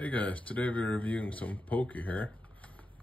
Hey guys, today we're reviewing some Pocky here.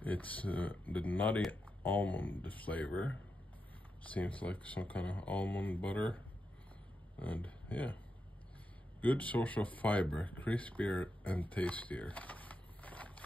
It's uh, the nutty almond flavor. Seems like some kind of almond butter. And yeah, good source of fiber, crispier and tastier.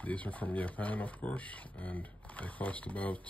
These are from Japan, of course, and they cost about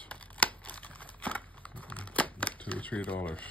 two or three dollars.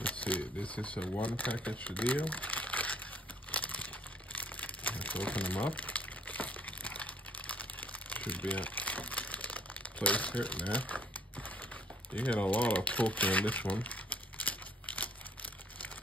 Let's see, this is a one package deal. Open them up. Should be a place here and there. You get a lot of Pocky in this one.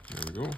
There we go.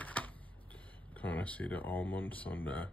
Kind of see the almonds on the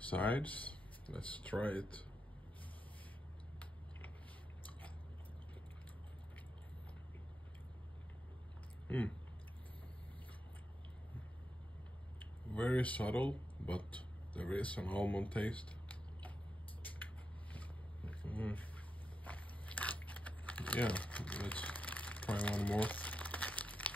sides. Let's try it. Hmm. Very subtle, but there is an almond taste. Mm. Yeah, let's try one more.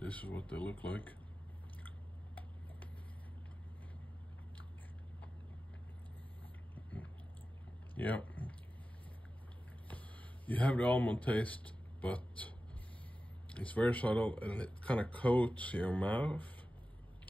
This is what they look like. Yeah. You have the almond taste, but it's very subtle and it kind of coats your mouth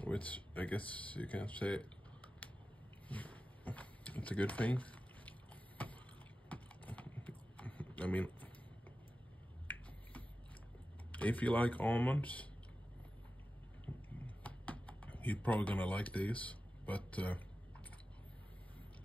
which I guess you can say it's a good thing. I mean, if you like almonds, you're probably gonna like these, but uh,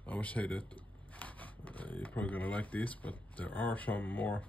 I would say that uh, you're probably gonna like these, but there are some more,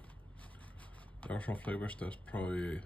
there are some flavors that probably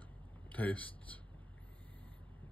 taste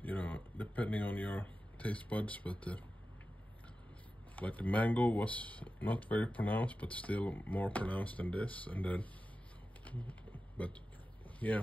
you know, depending on your taste buds, but uh, like the mango was not very pronounced, but still more pronounced than this. And then, but yeah,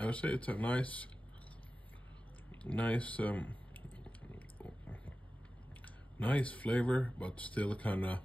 I would say it's a nice, nice, um, nice flavor, but still kind of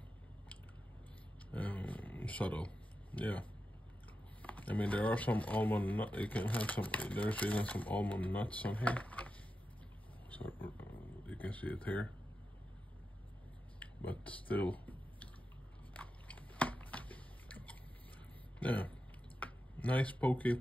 um, subtle. Yeah. I mean, there are some almond nut. You can have some. There's even some almond nuts on here. So you can see it here. But still, yeah, nice Pocky.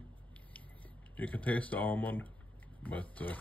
You can taste the almond, but uh,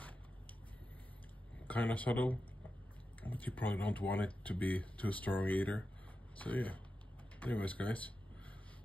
kind of subtle. But you probably don't want it to be too strong either. So yeah. Anyways, guys.